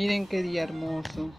Miren qué día hermoso.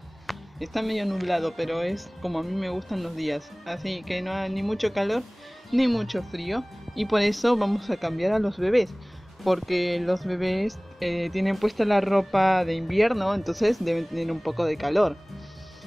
Está medio nublado, pero es como a mí me gustan los días. Así que no hay ni mucho calor ni mucho frío. Y por eso vamos a cambiar a los bebés. Porque los bebés eh, tienen puesta la ropa de invierno, entonces deben tener un poco de calor.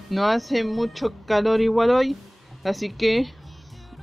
No hace mucho calor igual hoy, así que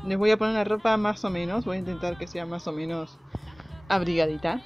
les voy a poner la ropa más o menos. Voy a intentar que sea más o menos abrigadita.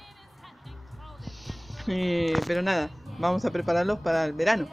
Eh, pero nada, vamos a prepararlos para el verano.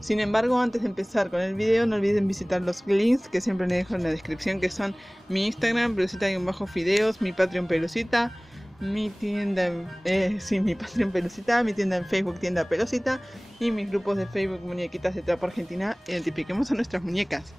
Sin embargo, antes de empezar con el video, no olviden visitar los links que siempre les dejo en la descripción, que son mi Instagram, pelucita-fideos, mi Patreon pelucita, mi tienda, eh, sí, mi Patreon pelucita, mi tienda en Facebook, tienda pelucita, y mis grupos de Facebook, muñequitas de trapo argentina, identifiquemos a nuestras muñecas.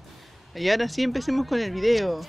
Y ahora sí, empecemos con el video.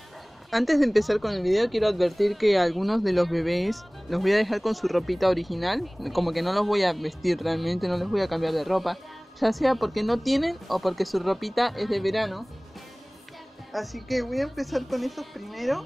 Antes de empezar con el video quiero advertir que algunos de los bebés los voy a dejar con su ropita original, como que no los voy a vestir realmente, no les voy a cambiar de ropa, ya sea porque no tienen o porque su ropita es de verano. Así que voy a empezar con esos primero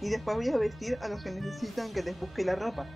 y después voy a vestir a los que necesitan que les busque la ropa.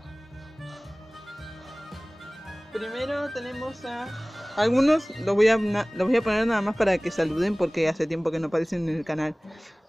Primero tenemos a algunos los voy a los voy a poner nada más para que saluden porque hace tiempo que no aparecen en el canal.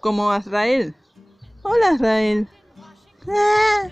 Como Azrael. Hola Azrael. Ah.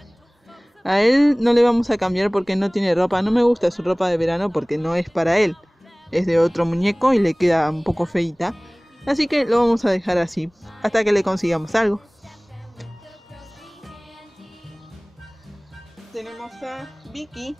A él no le vamos a cambiar porque no tiene ropa. No me gusta su ropa de verano porque no es para él. Es de otro muñeco y le queda un poco feita. Así que lo vamos a dejar así. Hasta que le consigamos algo. Tenemos a Vicky.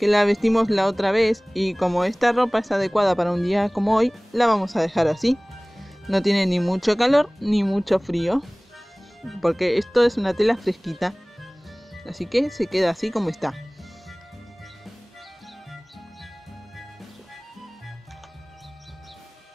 Que la vestimos la otra vez. Y como esta ropa es adecuada para un día como hoy. La vamos a dejar así. No tiene ni mucho calor ni mucho frío. Porque esto es una tela fresquita. Así que se queda así como está.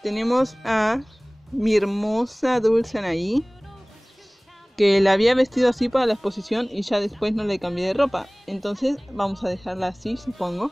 Tenemos a mi hermosa Dulce Anaí. Que la había vestido así para la exposición y ya después no le cambié de ropa. Entonces vamos a dejarla así, supongo.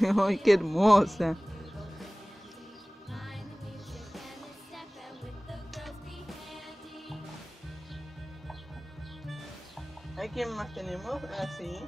¡Ay, qué hermosa! ¿A quién más tenemos? Así.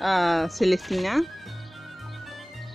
Ah, a Celestina.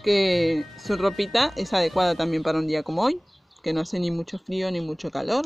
Que su ropita es adecuada también para un día como hoy. Que no hace ni mucho frío ni mucho calor.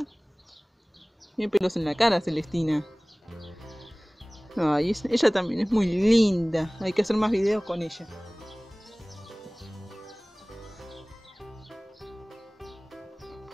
Tiene pelos en la cara, Celestina. Ay, ella también es muy linda. Hay que hacer más videos con ella.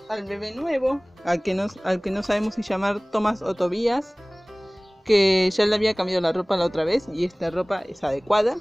Al bebé nuevo, al que no, al que no sabemos si llamar Tomás o Tobías, que ya le había cambiado la ropa la otra vez y esta ropa es adecuada.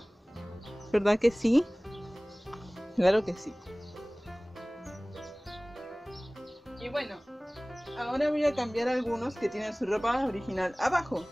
¿Verdad que sí? Claro que sí. Y bueno, ahora voy a cambiar algunos que tienen su ropa original abajo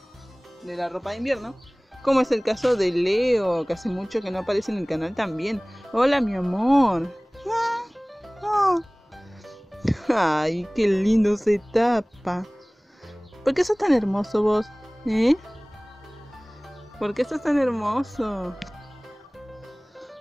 de la ropa de invierno. Como es el caso de Leo, que hace mucho que no aparece en el canal también. Hola, mi amor. Ay, qué lindo se tapa. ¿Por qué sos tan hermoso vos? ¿Eh? ¿Por qué estás tan hermoso?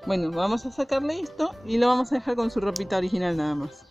Bueno, vamos a sacarle esto y lo vamos a dejar con su ropita original nada más.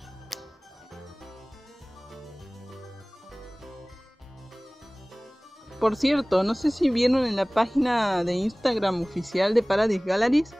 Por cierto, no sé si vieron en la página de Instagram oficial de Paradise Galleries,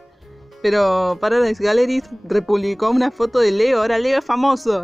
pero Paradise Galleries republicó una foto de Leo, ahora Leo es famoso.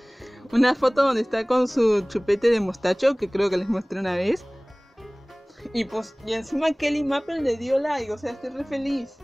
una foto donde está con su chupete de mostacho, que creo que les mostré una vez. Y pues, y encima Kelly Maple le dio like, o sea, estoy re feliz.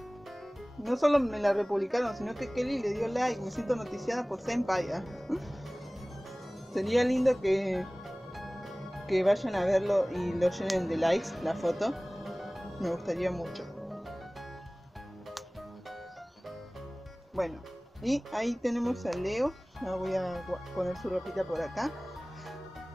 No solo me la republicaron, sino que Kelly le dio like, me siento noticiada por Senpai. ¿ah? Sería lindo que, que vayan a verlo y lo llenen de likes, la foto. Me gustaría mucho. Bueno, y ahí tenemos a Leo. Ahora voy a poner su ropita por acá.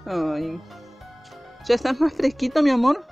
Ay. ¿Ya estás más fresquito, mi amor?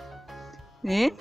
¿Eh?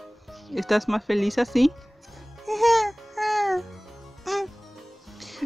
¿Estás más feliz así?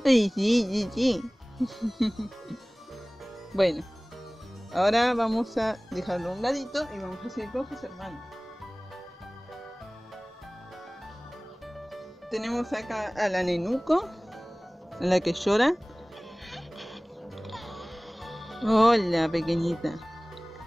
bueno, ahora vamos a dejarlo a un ladito y vamos a seguir con sus hermanos. Tenemos acá a la nenuco, la que llora. Hola, pequeñita.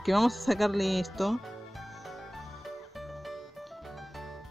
Que vamos a sacarle esto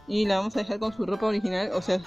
y la vamos a dejar con su ropa original, o sea,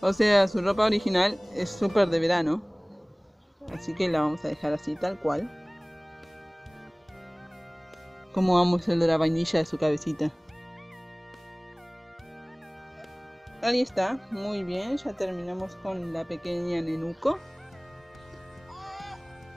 o sea, su ropa original es súper de verano. Así que la vamos a dejar así, tal cual. Como vamos el de la vainilla de su cabecita. Ahí está, muy bien, ya terminamos con la pequeña Nenuco.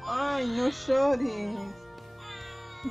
Ay, no llores.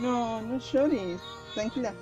No, no llores. Tranquila.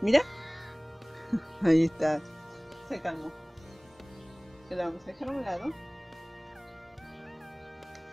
Mira. Ahí está. Se calmó. La vamos a dejar a un lado.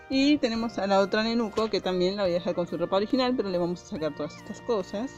Y tenemos a la otra Nenuco que también la voy a dejar con su ropa original, pero le vamos a sacar todas estas cosas.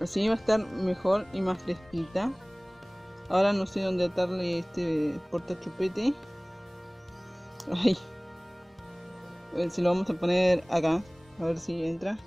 Así va a estar mejor y más fresquita. Ahora no sé dónde atarle este portachupete. Ay. Ver si lo vamos a poner acá. A ver si entra.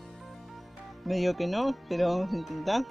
Me digo que no, pero vamos a intentar.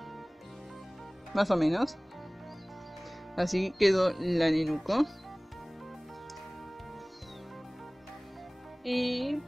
Más o menos. Así quedó la Nenuco. Y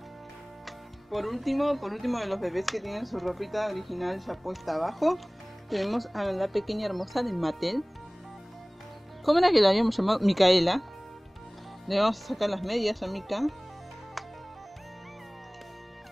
por último, por último de los bebés que tienen su ropita original ya puesta abajo, tenemos a la pequeña hermosa de Mattel. ¿Cómo era que la habíamos llamado? Micaela. Le vamos a sacar las medias a Mika.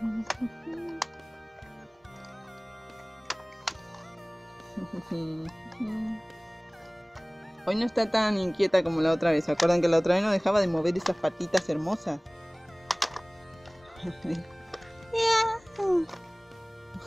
Hoy no está tan inquieta como la otra vez. ¿Se acuerdan que la otra vez no dejaba de mover esas patitas hermosas?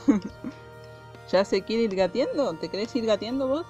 ¿Ya se quiere ir gateando? ¿Te querés ir gateando vos?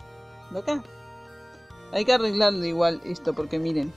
¿Loca? Hay que arreglarle igual esto porque miren,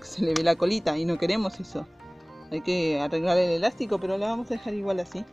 se le ve la colita y no queremos eso. Hay que arreglar el elástico, pero la vamos a dejar igual así.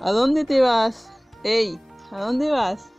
¿A dónde te vas? ¡Ey! ¿A dónde vas?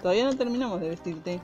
Todavía no terminamos de vestirte.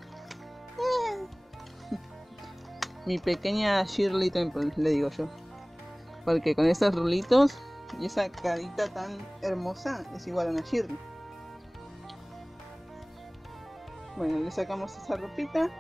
Mi pequeña Shirley Temple, le digo yo. Porque con esos rulitos y esa carita tan hermosa es igual a una Shirley. Bueno, le sacamos esa ropita.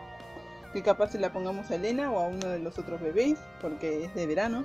Que capaz se la pongamos a Elena o a uno de los otros bebés. Porque es de verano.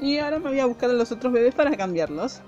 Y ahora me voy a buscar a los otros bebés para cambiarlos.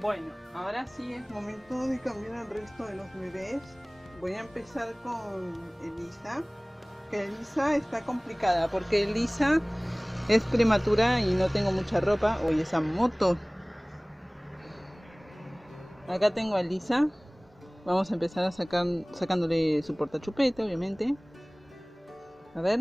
Bueno, ahora sí es momento de cambiar al resto de los bebés. Voy a empezar con Elisa. Que Elisa está complicada porque Elisa es prematura y no tengo mucha ropa. Oye, esa moto. Acá tengo a Elisa. Vamos a empezar a sacar, sacándole su portachupete, obviamente. A ver.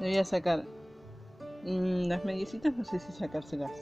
Le voy a sacar mm, las mediecitas, no sé si sacárselas.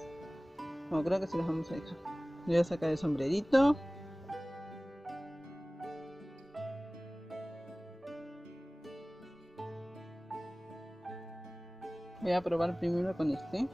No, creo que se las vamos a dejar. Le voy a sacar el sombrerito. Voy a probar primero con este.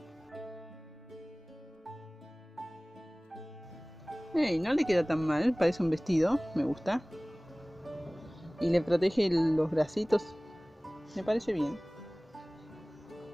Hey, no le queda tan mal, parece un vestido, me gusta. Y le protege los bracitos. Me parece bien.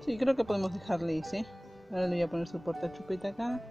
Sí, creo que podemos dejarle ese. Ahora le voy a poner su portachupeta acá.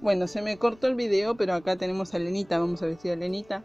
Bueno, se me cortó el video, pero acá tenemos a Lenita. Vamos a vestir a Lenita.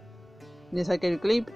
Le saqué el clip.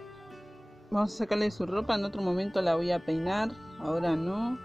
Vamos a sacarle su ropa. En otro momento la voy a peinar. Ahora no.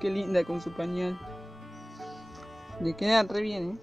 Qué linda con su pañal. Le queda re bien, ¿eh?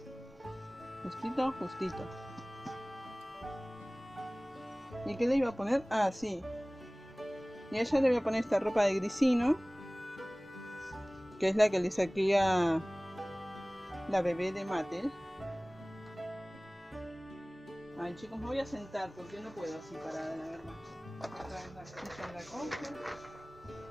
Justito, justito. ¿Y qué le iba a poner? Ah, sí. Y a ella le voy a poner esta ropa de grisino. Que es la que le saqué a la bebé de Mattel. Ay chicos, me voy a sentar porque no puedo así parada, la verdad.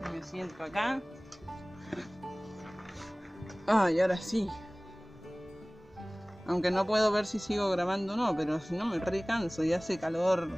la la Me siento acá. Ah, y ahora sí. Aunque no puedo ver si sigo grabando o no, pero si no me recanso y hace calor.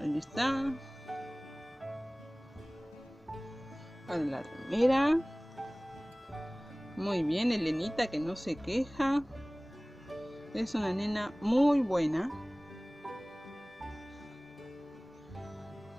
Ahí está. Ahora la remera. Muy bien, Elenita que no se queja. Es una nena muy buena.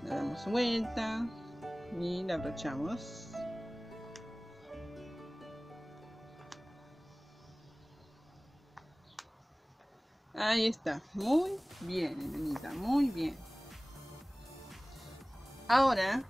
le damos vuelta y la abrochamos ahí está muy bien hermanita muy bien. Ahora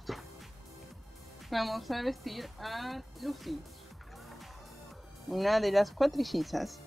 vamos a vestir a Lucy una de las cuatrillizas.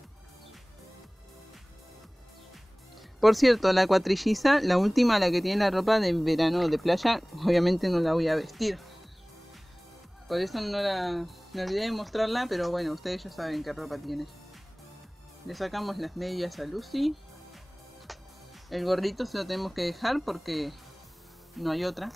Por cierto, la cuatrilliza, la última, la que tiene la ropa de verano de playa, obviamente no la voy a vestir. Por eso no la me olvidé de mostrarla, pero bueno, ustedes ya saben qué ropa tiene. Le sacamos las medias a Lucy. El gorrito se lo tenemos que dejar porque no hay otra.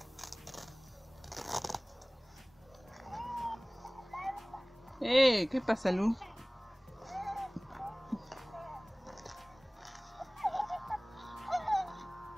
¡Eh! ¿Qué pasa, Lu?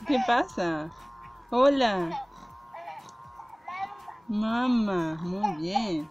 ¿Qué pasa? Hola. Mamá, muy bien.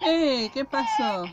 ¿Qué pasó?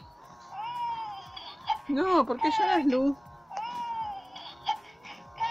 No, ¿por qué lloras, Lu?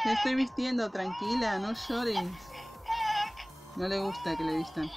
Me estoy vistiendo, tranquila, no llores. No le gusta que le vistan.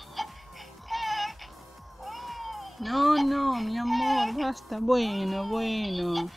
No, no, mi amor, basta. Bueno, bueno.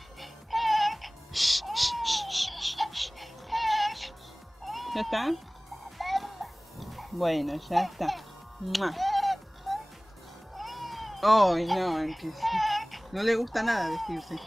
¿Ya está? Bueno, ya está. Ay, no, no le gusta nada vestirse.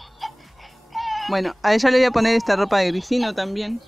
Bueno, a ella le voy a poner esta ropa de grisino también.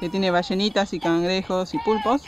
Que tiene ballenitas y cangrejos y pulpos.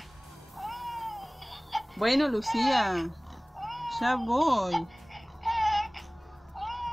Bueno, Lucía. Ya voy.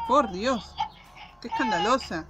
Por Dios. Qué escandalosa.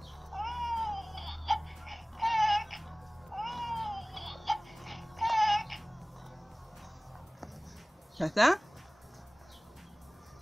¿Ya está?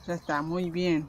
Ya está, muy bien.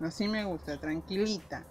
Así me gusta, tranquilita.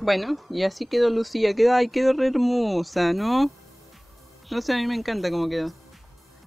Bueno, y así quedó Lucía. Quedó, ay, quedó re hermosa, ¿no? No sé, a mí me encanta cómo quedó.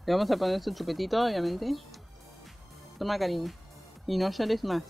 Le vamos a poner su chupetito, obviamente. Toma cariño. Y no llores más.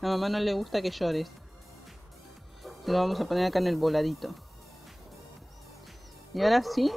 A mamá no le gusta que llores. Lo vamos a poner acá en el voladito. Y ahora sí,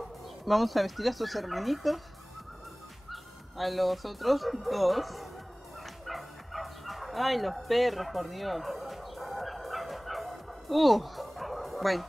vamos a vestir a sus hermanitos. A los otros dos. Ay, los perros, por Dios. Uh, bueno.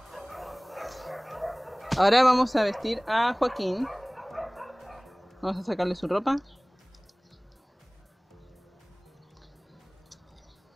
Ahora vamos a vestir a Joaquín. Vamos a sacarle su ropa.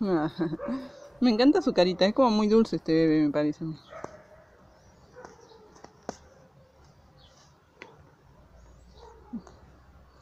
Me encanta su carita, es como muy dulce este bebé, me parece.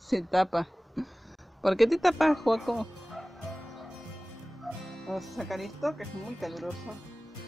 Se tapa. ¿Por qué te tapas, Joaco? Vamos a sacar esto, que es muy caluroso.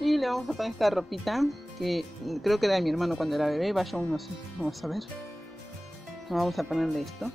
Y le vamos a poner esta ropita, que creo que era de mi hermano cuando era bebé. Vaya uno, vamos a ver. Vamos a ponerle esto.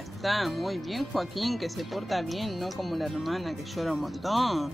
Está, muy bien Joaquín, que se porta bien, no como la hermana que llora un montón.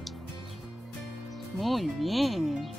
Muy bien.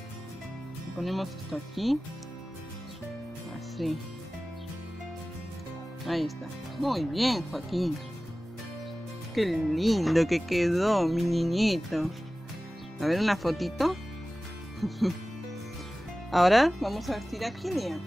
Ponemos esto aquí. Así. Ahí está. Muy bien, Joaquín. Qué lindo que quedó, mi niñito. A ver una fotito. Ahora vamos a vestir a Kilian.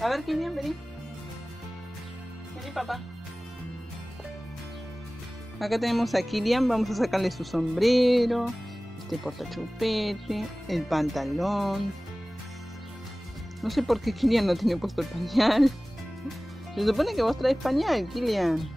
A ver, Kilian, vení. Papá. Acá tenemos a Kilian. Vamos a sacarle su sombrero este portachupete, el pantalón. No sé por qué Kilian no tiene puesto el pañal. Se supone que vos traes pañal, Kilian.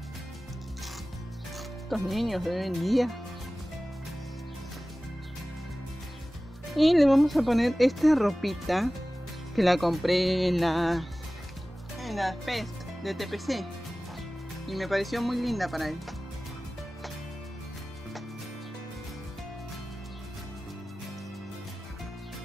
Estos niños de hoy día. Y le vamos a poner esta ropita que la compré en la en la Fest de TPC y me pareció muy linda para él.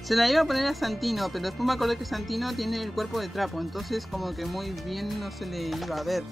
Se la iba a poner a Santino, pero después me acordé que Santino tiene el cuerpo de trapo, entonces como que muy bien no se le iba a ver.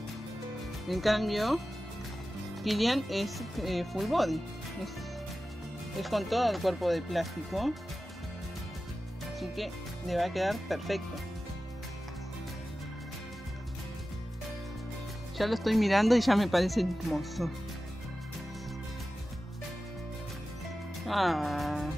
En cambio, Kilian es eh, full body, es, con todo el cuerpo de plástico, así que le va a quedar perfecto. Ya lo estoy mirando y ya me parece hermoso. Ah.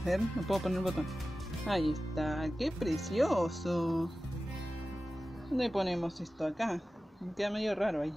A ver, no puedo poner el botón. Ahí está, qué precioso. ¿Dónde ponemos esto? Acá. Me queda medio raro ahí.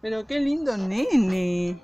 Pero qué lindo nene.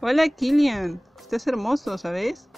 Hola Kilian. Estás hermoso, ¿sabes?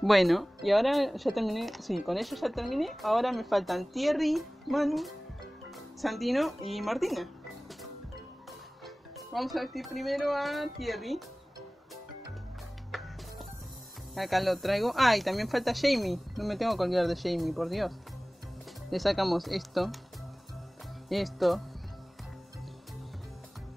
bueno, y ahora ya terminé. Sí, con ellos ya terminé. Ahora me faltan Thierry, Manu, Santino y Martina. Vamos a vestir primero a Thierry. Acá lo traigo. Ah, y también falta Jamie. No me tengo que olvidar de Jamie, por Dios. Le sacamos esto. Esto.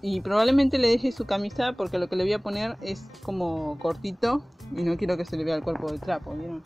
Y probablemente le deje su camisa porque lo que le voy a poner es como cortito. Y no quiero que se le vea el cuerpo del trapo, ¿vieron?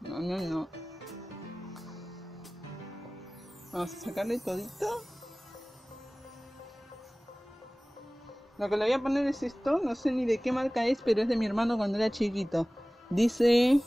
No, no, no. Vamos a sacarle todito. Lo que le voy a poner es esto, no sé ni de qué marca es, pero es de mi hermano cuando era chiquito. Dice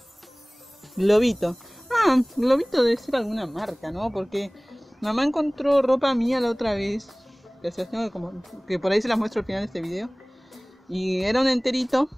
Globito. Ah, Globito debe ser alguna marca, ¿no? Porque mamá encontró ropa mía la otra vez. Que, por ahí se las muestro al final de este video. Y era un enterito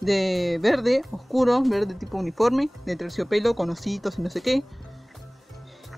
de verde oscuro, verde tipo uniforme, de terciopelo con ositos y no sé qué.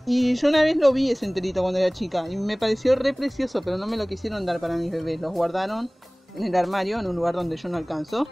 Y yo una vez lo vi ese enterito cuando era chica y me pareció re precioso, pero no me lo quisieron dar para mis bebés. Los guardaron en el armario, en un lugar donde yo no alcanzo.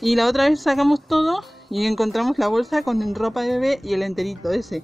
Y la otra vez sacamos todo y encontramos la bolsa con ropa de bebé y el enterito ese.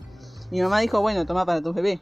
Mi mamá dijo, bueno, toma para tu bebé.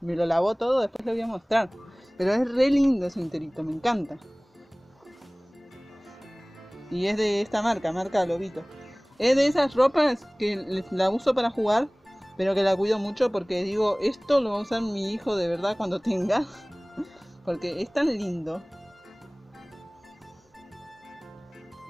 Me lo lavó todo, después lo voy a mostrar. Pero es re lindo ese enterito, me encanta. Y es de esta marca, marca Lobito. Es de esas ropas que la uso para jugar pero que la cuido mucho porque digo, esto lo va a usar mi hijo de verdad cuando tenga, porque es tan lindo.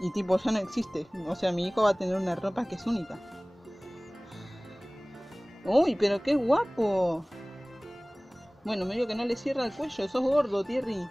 Y tipo, ya no existe. O sea, mi hijo va a tener una ropa que es única. Uy, pero qué guapo. Bueno, medio que no le cierra el cuello. Sos gordo, Thierry.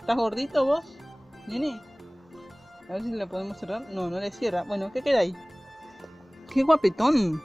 ¿Estás gordito vos? Nene. A ver si le podemos cerrar. No, no le cierra. Bueno, ¿qué queda ahí? qué guapetón.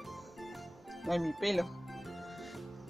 Ay, mi pelo.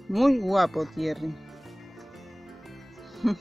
Muy guapo, Thierry.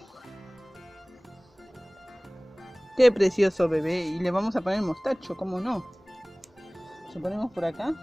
qué precioso bebé. Y le vamos a poner mostacho, ¿cómo no? Lo ponemos por acá.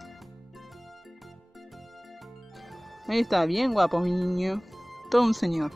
Ahí está, bien guapo mi niño. Todo un señor.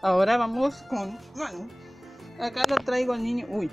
Ahora vamos con Manu. Acá lo traigo al niño. Uy.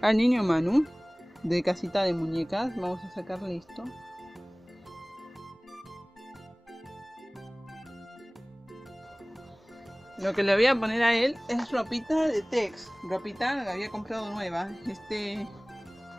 Al niño Manu de casita de muñecas. Vamos a sacarle esto. Lo que le voy a poner a él es ropita de Tex. Ropita que había comprado nueva. Este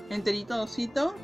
enterito osito.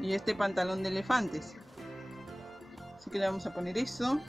Y este pantalón de elefantes. Así que le vamos a poner eso.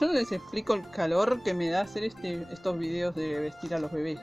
Yo no les explico el calor que me da hacer este, estos videos de vestir a los bebés.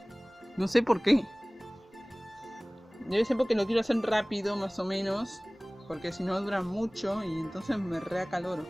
No sé por qué. Debe ser porque lo quiero hacer rápido, más o menos. Porque si no dura mucho y entonces me reacaloro.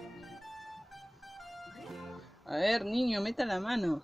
A ver, niño, meta la mano.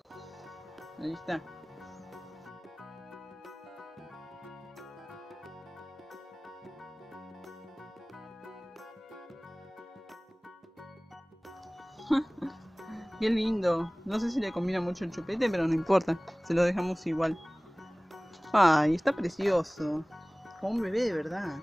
Ahí está. Qué lindo. No sé si le combina mucho el chupete, pero no importa. Se lo dejamos igual. Ay, está precioso un bebé de verdad.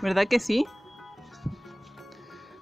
¿Verdad que sí?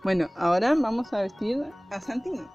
Bueno, ahora vamos a vestir a Santino.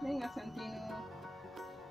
Venga, Santino.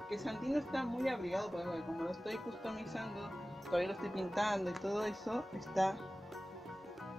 Que Santino está muy abrigado, porque como lo estoy customizando, todavía lo estoy pintando y todo eso, está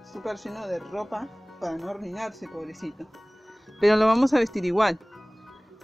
súper lleno de ropa para no arruinarse, pobrecito. Pero lo vamos a vestir igual.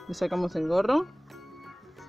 Le sacamos el gorro,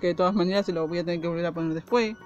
que de todas maneras se lo voy a tener que volver a poner después.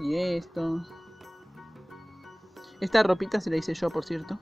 Y esto. Esta ropita se la hice yo, por cierto.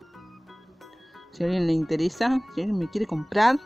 Si a alguien le interesa, si alguien me quiere comprar,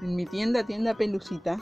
en mi tienda, tienda pelucita.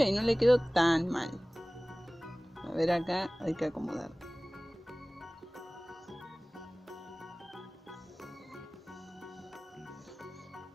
Eh, no le quedó tan mal. A ver acá, hay que acomodar.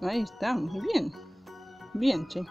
Ahí está, muy bien. Bien, che.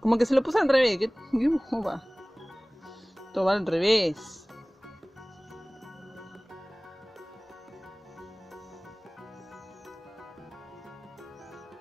Como que se lo puso al revés. ¿Qué, qué va? Todo va al revés.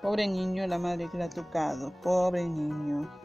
Pobre niño, la madre que le ha tocado. Pobre niño.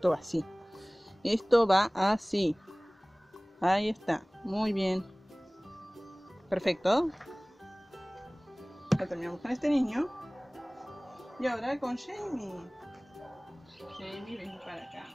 Esto así. Esto va así. Ahí está. Muy bien. Perfecto. Ya terminamos con este niño. Y ahora con Jamie. Jamie, ven para acá.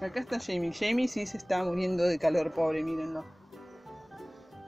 Acá está Jamie. Jamie sí se está muriendo de calor, pobre, mírenlo.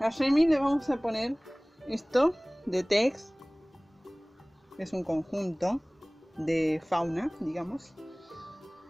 A Jamie le vamos a poner esto de text. Es un conjunto de fauna, digamos.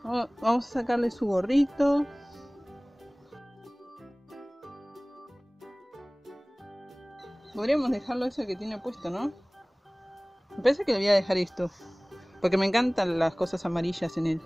Vamos a sacarle su gorrito. Podríamos dejarlo eso que tiene puesto, ¿no? Me parece que le voy a dejar esto. Porque me encantan las cosas amarillas en él.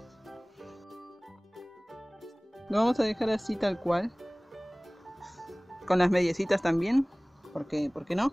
Lo vamos a dejar así tal cual. Con las mediecitas también. Porque, ¿por qué no?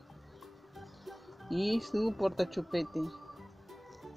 Y su portachupete.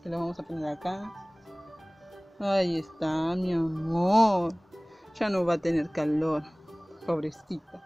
Lo vamos a poner acá. Ahí está, mi amor. Ya no va a tener calor. Pobrecita.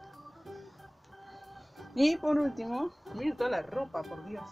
Y por último, miren toda la ropa, por Dios.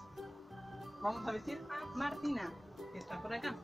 Vamos a vestir a Martina, que está por acá.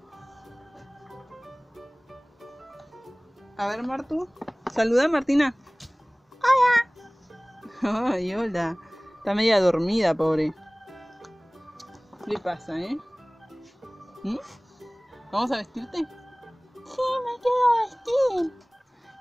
A ver, Martu. Saluda, Martina. Hola. Ay, hola. Está media dormida, pobre. ¿Qué pasa, eh? ¿Mm? ¿Vamos a vestirte? Sí, me quiero vestir.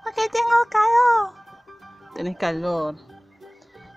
Porque tengo calor. Tenés calor.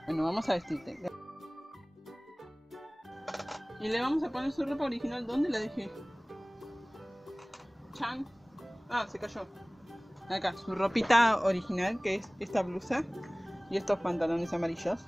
Bueno, vamos a vestirte. Y le vamos a poner su ropa original. ¿Dónde la dejé? Chan. Ah, se cayó. Acá, su ropita original, que es esta blusa y estos pantalones amarillos.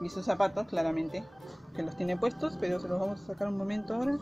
Y sus zapatos, claramente, que los tiene puestos, pero se los vamos a sacar un momento ahora.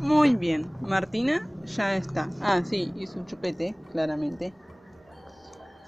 Muy bien, Martina ya está. Ah, sí, y su chupete, claramente.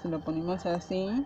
Se lo ponemos así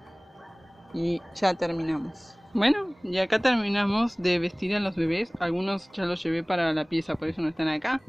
y ya terminamos. Bueno, y acá terminamos de vestir a los bebés. Algunos ya los llevé para la pieza, por eso no están acá.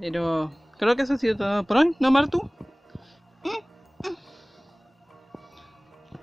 Pero creo que eso ha sido todo por hoy, ¿no, Martu?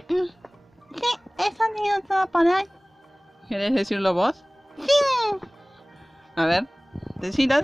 Sí, eso ha sido todo por hoy. ¿Querés decirlo vos? Sí. A ver, decilo.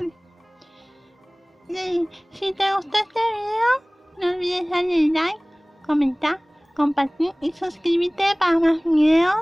Sí, Si te gustó este video, no olvides darle like, comentar, compartir y suscribirte para más videos.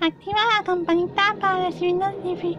Activa la campanita para recibir notifi-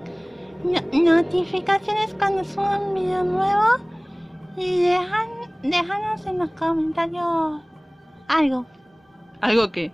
no- notificaciones cuando suba un video nuevo. Y dejan, déjanos en los comentarios algo. ¿Algo que?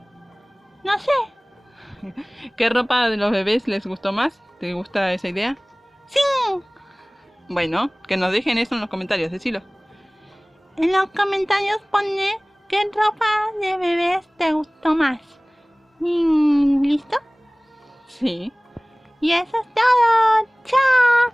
No sé. ¿Qué ropa de los bebés les gustó más? ¿Te gusta esa idea? Sí. Bueno, que nos dejen eso en los comentarios, decilo. En los comentarios pone qué ropa de bebés te gustó más. Y, ¿Listo? Sí. Y eso es todo. Chao.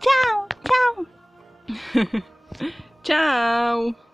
Chao. Chao. Chao.